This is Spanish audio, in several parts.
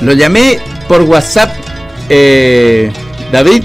Lo llamé por WhatsApp, eh, David.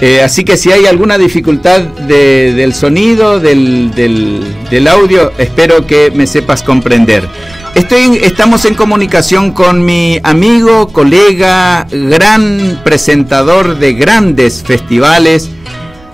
Eh, así que si hay alguna dificultad del sonido, del, audio, espero que me sepas comprender. Estoy, estamos en comunicación con mi amigo, colega, gran presentador de grandes festivales,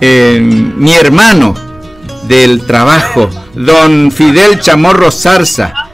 eh, mi hermano del trabajo, don Fidel Chamorro Zarza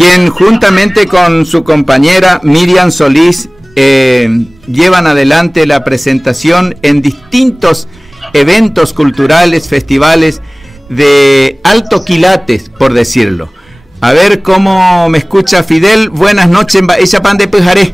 quien juntamente con su compañera Miriam Solís eh, llevan adelante la presentación en distintos eventos culturales, festivales de alto quilates, por decirlo. A ver cómo me escucha Fidel. Buenas noches, esa pan de Pujaré.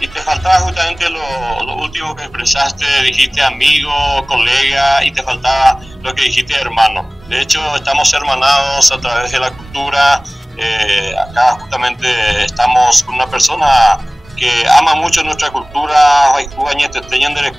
Y te faltaba justamente lo, último que expresaste, dijiste amigo, colega, y te faltaba lo que dijiste hermano. De hecho, estamos hermanados a través de la cultura. Eh, acá justamente estamos con una persona que ama mucho nuestra cultura,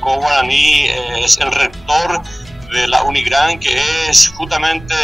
Guaraní, eh, es el rector de la Unigran, que es justamente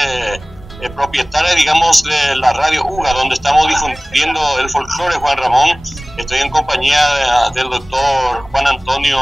el propietario, digamos, de la radio UGA, donde estamos difundiendo el folclore, Juan Ramón. Estoy en compañía del doctor Juan Antonio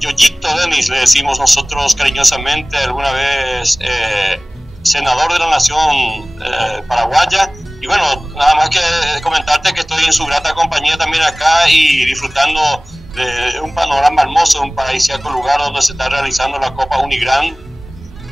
Yoyito Denis, le decimos nosotros cariñosamente, alguna vez eh, senador de la nación eh, paraguaya. Y bueno, nada más que comentarte que estoy en su grata compañía también acá y disfrutando de un panorama hermoso, un paradisíaco lugar donde se está realizando la Copa Unigran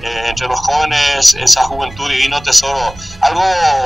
eh, entre los jóvenes, esa juventud divino tesoro. Algo,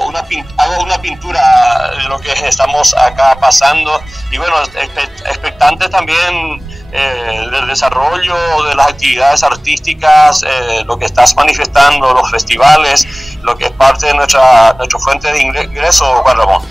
una, algo, una pintura de lo que estamos acá pasando y bueno, expectantes también eh, del desarrollo de las actividades artísticas, eh, lo que estás manifestando, los festivales, lo que es parte de nuestra, nuestra fuente de ingreso, Juan Ramón.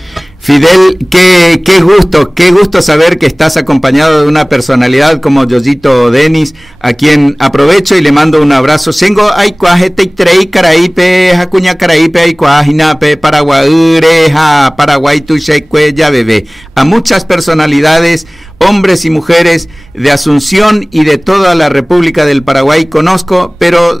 Fidel, qué, qué, gusto, qué gusto saber que estás acompañado de una personalidad como Yoyito Denis, a quien aprovecho y le mando un abrazo. Sengo ay cuajete trei caraipe, jacuña caraipe ay cuajinape, paraguayure, ja, paraguay tuche ya bebé. A muchas personalidades, hombres y mujeres de Asunción y de toda la República del Paraguay conozco, pero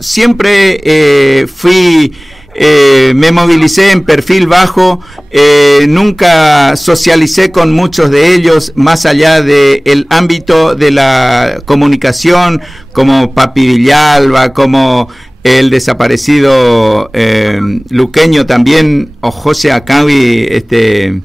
siempre eh, fui eh, me movilicé en perfil bajo, eh, nunca socialicé con muchos de ellos más allá del ámbito de la comunicación, como Papi Villalba, como el desaparecido eh, luqueño también, o José Acabi, este,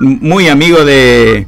muy amigo de,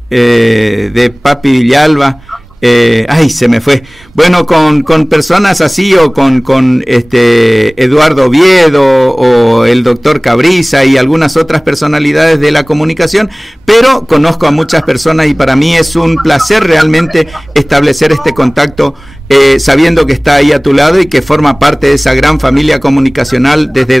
de Papi Villalba. Eh, ay, se me fue. Bueno, con, con personas así o con, con este Eduardo Oviedo o el doctor Cabrisa y algunas otras personalidades de la comunicación, pero conozco a muchas personas y para mí es un placer realmente establecer este contacto eh, sabiendo que está ahí a tu lado y que forma parte de esa gran familia comunicacional desde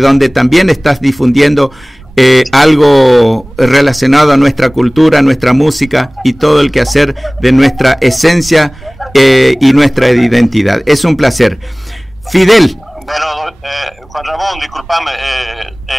donde también estás difundiendo eh, algo relacionado a nuestra cultura, nuestra música y todo el quehacer de nuestra esencia eh, y nuestra identidad. Es un placer. Fidel. Bueno, eh, Juan Ramón, discúlpame,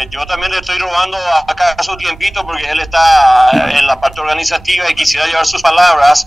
yo también le estoy robando acá su tiempito porque él está en la parte organizativa y quisiera llevar sus palabras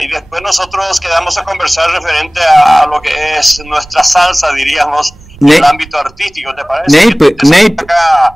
y después nosotros quedamos a conversar referente a lo que es nuestra salsa, diríamos, el ámbito artístico, ¿te parece?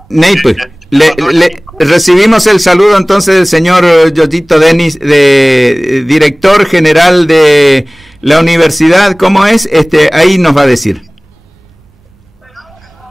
Neipe, le, recibimos el saludo entonces del señor Yoyito Denis, de, director general de la universidad. ¿Cómo es? Este, ahí nos va a decir.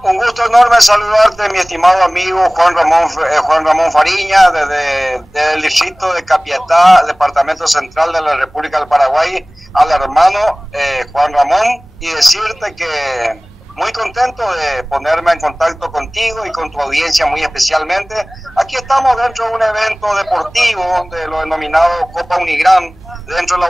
Un gusto enorme saludarte, mi estimado amigo Juan Ramón, eh, Juan Ramón Fariña, desde, el distrito de Capiatá, departamento central de la República del Paraguay, al hermano eh, Juan Ramón, y decirte que muy contento de ponerme en contacto contigo y con tu audiencia muy especialmente. Aquí estamos dentro de un evento deportivo de lo denominado Copa Unigran, dentro de la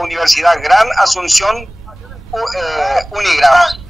Universidad Gran Asunción eh, Unigran.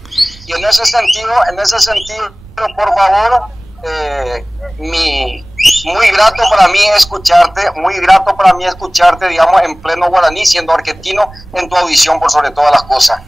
Y en ese sentido, en ese sentido, por favor, eh, mi, muy grato para mí escucharte, muy grato para mí escucharte, digamos, en pleno guaraní, siendo argentino, en tu audición por sobre todas las cosas.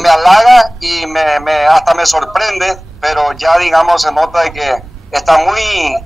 Me halaga y me, me, hasta me sorprende, pero ya digamos se nota de que está muy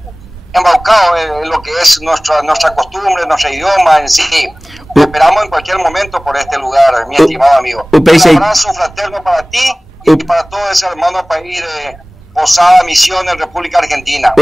embaucado en lo que es nuestra, nuestra costumbre, nuestro idioma en sí. esperamos en cualquier momento por este lugar, mi estimado amigo. Un abrazo fraterno para ti y para todo ese hermano país de Posada Misión en República Argentina.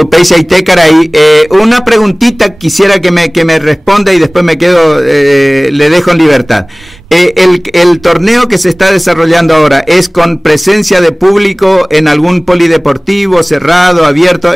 Eh, una preguntita quisiera que me, que me responda y después me quedo, eh, le dejo en libertad. Eh, el, el, torneo que se está desarrollando ahora es con presencia de público en algún polideportivo cerrado, abierto.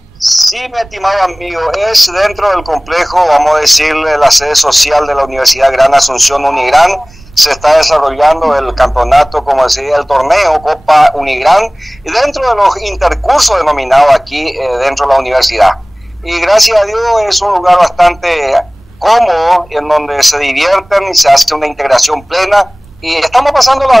Sí, mi estimado amigo, es dentro del complejo, vamos a decirle, la sede social de la Universidad Gran Asunción Unigran. Se está desarrollando el campeonato, como decía, el torneo Copa Unigran, y dentro de los intercursos denominados aquí eh, dentro de la universidad. Y gracias a Dios es un lugar bastante cómodo, en donde se divierten y se hace una integración plena y estamos pasándola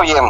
bien.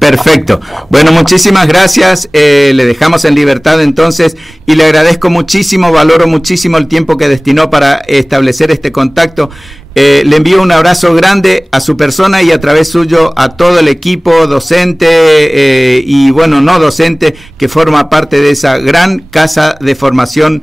perfecto. Bueno, muchísimas gracias. Eh, le dejamos en libertad entonces y le agradezco muchísimo, valoro muchísimo el tiempo que destinó para establecer este contacto. Eh, le envío un abrazo grande a su persona y a través suyo a todo el equipo docente eh, y bueno, no docente que forma parte de esa gran casa de formación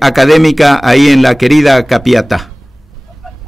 académica ahí en la querida Capiata.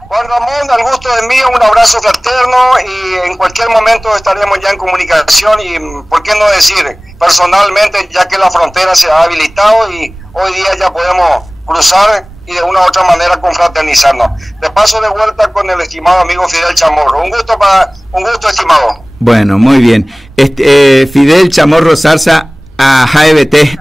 Juan Ramón, al gusto de mí, un abrazo fraterno y en cualquier momento estaremos ya en comunicación y, ¿por qué no decir? Personalmente, ya que la frontera se ha habilitado y hoy día ya podemos cruzar y de una u otra manera confraternizarnos. De paso de vuelta con el estimado amigo Fidel Chamorro. Un gusto, para, un gusto estimado. Bueno, muy bien. Este, eh, Fidel Chamorro Zarza, a JBT,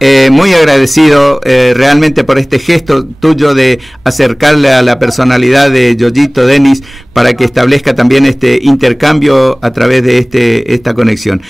eh, muy agradecido eh, realmente por este gesto tuyo de acercarle a la personalidad de Yoyito Denis para que establezca también este intercambio a través de este, esta conexión.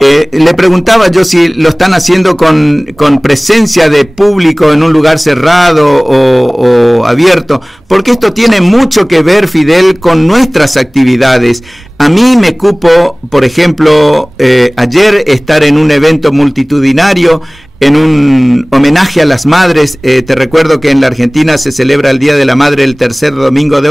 Eh, le preguntaba yo si lo están haciendo con, con, presencia de público en un lugar cerrado o, abierto, porque esto tiene mucho que ver, Fidel, con nuestras actividades. A mí me cupo, por ejemplo, eh, ayer estar en un evento multitudinario en un homenaje a las madres. Eh, te recuerdo que en la Argentina se celebra el Día de la Madre el tercer domingo de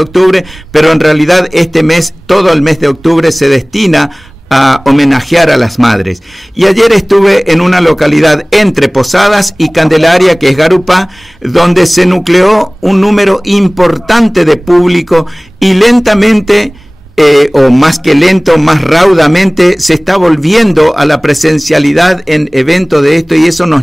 octubre, pero en realidad este mes, todo el mes de octubre, se destina a homenajear a las madres. Y ayer estuve en una localidad entre Posadas y Candelaria, que es Garupa, donde se nucleó un número importante de público y lentamente, eh, o más que lento, más raudamente, se está volviendo a la presencialidad en eventos de esto y eso nos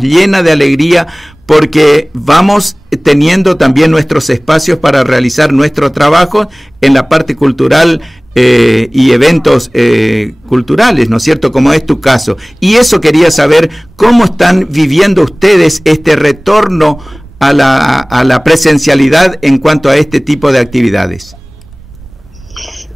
llena de alegría porque vamos teniendo también nuestros espacios para realizar nuestro trabajo en la parte cultural eh, y eventos eh, culturales, ¿no es cierto? Como es tu caso. Y eso quería saber cómo están viviendo ustedes este retorno a la, a la presencialidad en cuanto a este tipo de actividades.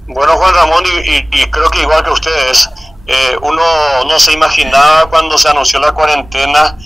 Bueno, Juan Ramón, y, creo que igual que ustedes, eh, uno no se imaginaba cuando se anunció la cuarentena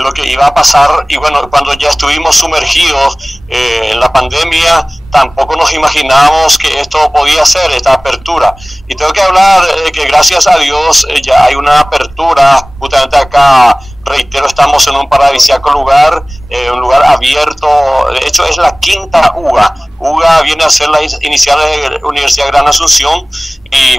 lo que iba a pasar y bueno, cuando ya estuvimos sumergidos en la pandemia, tampoco nos imaginábamos que esto podía ser, esta apertura. Y tengo que hablar de que gracias a Dios eh, ya hay una apertura, justamente acá, reitero, estamos en un paradisíaco lugar, eh, un lugar abierto, de hecho es la quinta UGA. UGA viene a ser la inicial de la Universidad Gran Asunción y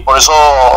por eso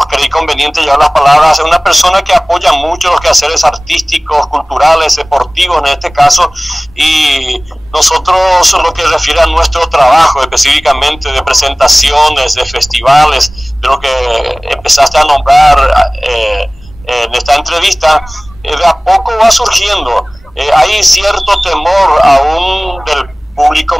creí conveniente llevar las palabras a una persona que apoya mucho los quehaceres artísticos, culturales, deportivos en este caso, y nosotros lo que refiere a nuestro trabajo específicamente de presentaciones, de festivales, de lo que empezaste a nombrar eh, en esta entrevista, eh, de a poco va surgiendo. Eh, hay cierto temor aún del público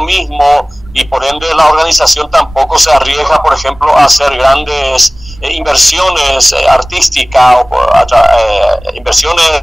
mismo y por ende la organización tampoco se arriesga, por ejemplo, a hacer grandes inversiones artísticas o inversiones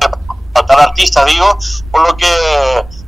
para artistas, digo, por lo que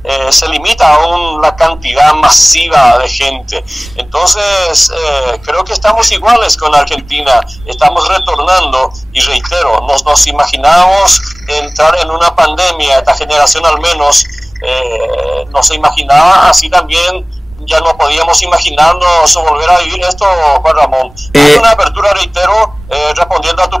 eh, se limita a una cantidad masiva de gente. Entonces, eh, creo que estamos iguales con Argentina, estamos retornando y reitero, nos, nos imaginamos entrar en una pandemia, esta generación al menos eh, no se imaginaba así también ya no podíamos imaginarnos volver a vivir esto, Juan Ramón. Eh, una apertura, reitero, eh, respondiendo a tu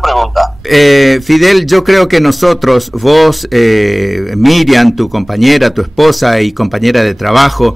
pregunta. Eh, Fidel, yo creo que nosotros, vos, eh, Miriam, tu compañera, tu esposa y compañera de trabajo,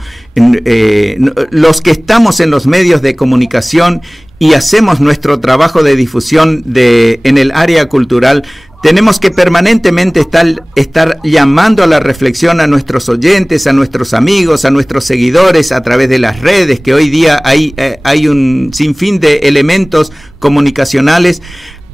los que estamos en los medios de comunicación y hacemos nuestro trabajo de difusión de, en el área cultural, tenemos que permanentemente estar, estar, llamando a la reflexión a nuestros oyentes, a nuestros amigos, a nuestros seguidores a través de las redes, que hoy día hay, eh, hay un sinfín de elementos comunicacionales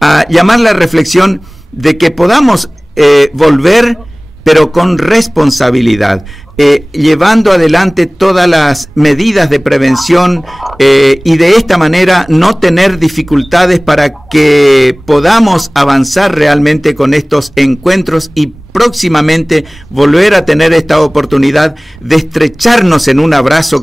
a llamar la reflexión de que podamos eh, volver, pero con responsabilidad. Eh, llevando adelante todas las medidas de prevención eh, y de esta manera no tener dificultades para que podamos avanzar realmente con estos encuentros y próximamente volver a tener esta oportunidad de estrecharnos en un abrazo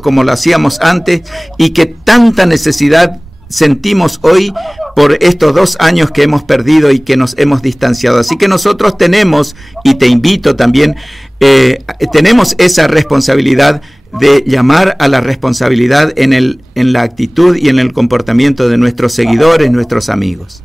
como lo hacíamos antes y que tanta necesidad sentimos hoy por estos dos años que hemos perdido y que nos hemos distanciado. Así que nosotros tenemos, y te invito también, eh, tenemos esa responsabilidad de llamar a la responsabilidad en, el, en la actitud y en el comportamiento de nuestros seguidores, nuestros amigos.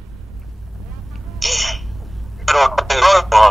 Pero,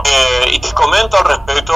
eh, y te comento al respecto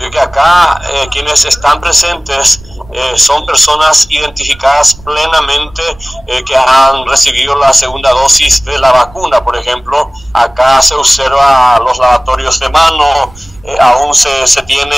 de que acá eh, quienes están presentes eh, son personas identificadas plenamente eh, que han recibido la segunda dosis de la vacuna. Por ejemplo, acá se observa los lavatorios de mano, aún se, se tiene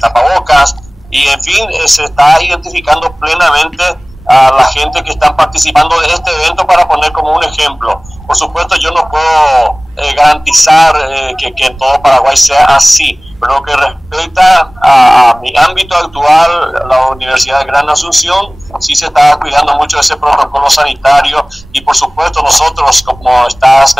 tapabocas y en fin, se está identificando plenamente a la gente que están participando de este evento para poner como un ejemplo. Por supuesto, yo no puedo garantizar que, que todo Paraguay sea así, lo que respecta a, mi ámbito actual, la Universidad de Gran Asunción, sí se está cuidando mucho ese protocolo sanitario y por supuesto nosotros, como estás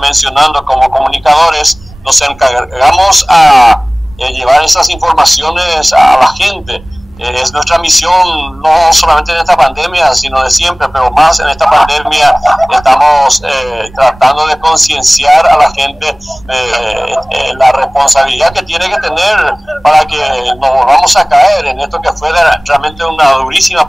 mencionando, como comunicadores, nos encargamos a llevar esas informaciones a la gente. eh, es nuestra misión, no solamente en esta pandemia, sino de siempre, pero más en esta pandemia estamos eh, tratando de concienciar a la gente eh, la responsabilidad que tiene que tener para que no volvamos a caer en esto que fue realmente una durísima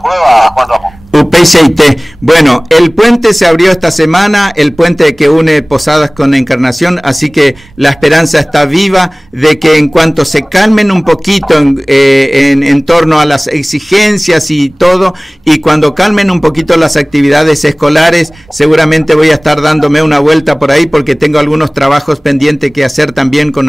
prueba, Juan Ramón. UPCIT. Bueno, el puente se abrió esta semana, el puente que une Posadas con Encarnación, así que la esperanza está viva de que en cuanto se calmen un poquito en, eh, en, torno a las exigencias y todo, y cuando calmen un poquito las actividades escolares, seguramente voy a estar dándome una vuelta por ahí porque tengo algunos trabajos pendientes que hacer también con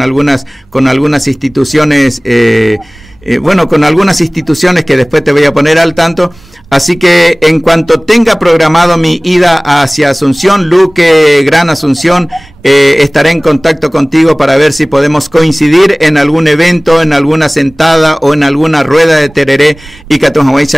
algunas, con algunas instituciones. Eh, eh, bueno, con algunas instituciones que después te voy a poner al tanto. Así que en cuanto tenga programado mi ida hacia Asunción, Luque, Gran Asunción, eh, estaré en contacto contigo para ver si podemos coincidir en algún evento, en alguna sentada o en alguna rueda de tereré y que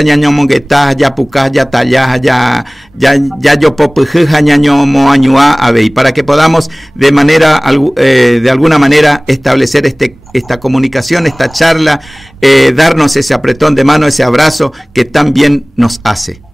ñaño monguetá, ya pucá, ya tallá, ya ya ya yo popujuja ñaño moañua y para que podamos de manera eh, de alguna manera establecer este esta comunicación, esta charla, eh, darnos ese apretón de mano, ese abrazo que tan bien nos hace.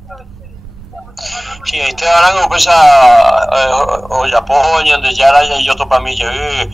Sí, este hablando pues a Oyapoña, de Yaraya y otro para mí, eh,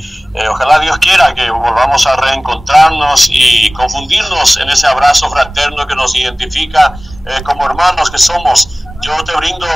ojalá Dios quiera que volvamos a reencontrarnos y confundirnos en ese abrazo fraterno que nos identifica eh, como hermanos que somos. Yo te brindo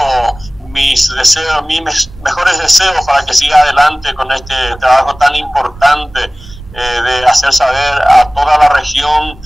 mis deseos, mis mejores deseos para que siga adelante con este trabajo tan importante eh, de hacer saber a toda la región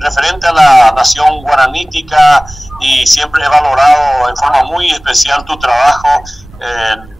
referente a la nación guaranítica y siempre he valorado en forma muy especial tu trabajo en,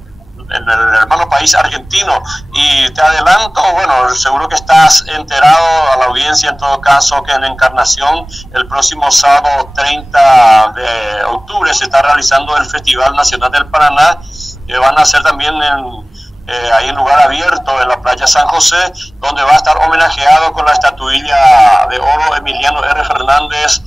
el hermano país argentino. Y te adelanto, bueno, seguro que estás enterado a la audiencia en todo caso que en Encarnación el próximo sábado 30 de octubre se está realizando el Festival Nacional del Paraná, que van a ser también en, eh, ahí en lugar abierto en la playa San José, donde va a estar homenajeado con la estatuilla de oro Emiliano R. Fernández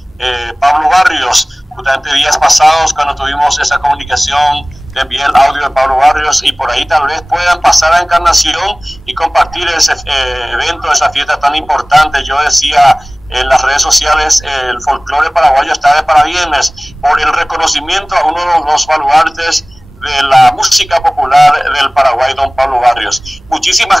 eh, Pablo Barrios. Justamente días pasados, cuando tuvimos esa comunicación, te envié el audio de Pablo Barrios y por ahí tal vez puedan pasar a Encarnación y compartir ese eh, evento, esa fiesta tan importante. Yo decía en las redes sociales, el folclore paraguayo está de parabienes por el reconocimiento a uno de los baluartes de la música popular del Paraguay, don Pablo Barrios. Muchísimas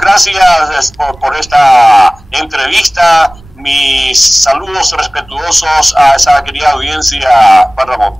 gracias por, por esta entrevista mis saludos respetuosos a esa querida audiencia, Ramón.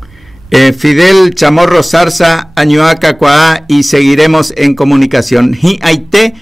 Eh, Fidel Chamorro Zarza, Añuaca, Cuá, y seguiremos en comunicación. Aite,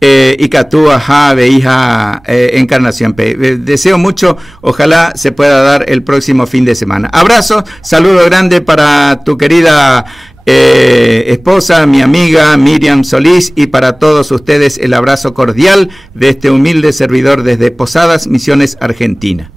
eh, Icatúa, Ja, Beija, eh, Encarnación P. Eh, deseo mucho, ojalá se pueda dar el próximo fin de semana. Abrazo, saludo grande para tu querida eh, esposa, mi amiga Miriam Solís y para todos ustedes el abrazo cordial de este humilde servidor desde Posadas, Misiones, Argentina.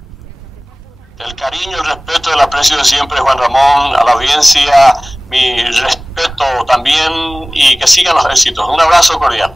El cariño, el respeto, el aprecio de siempre, Juan Ramón, a la audiencia, mi respeto también y que sigan los éxitos. Un abrazo cordial.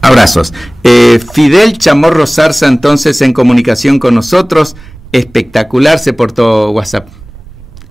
Abrazos. Eh, Fidel Chamorro Zarza entonces en comunicación con nosotros. Espectacular se portó WhatsApp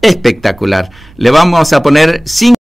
espectacular. Le vamos a poner cinco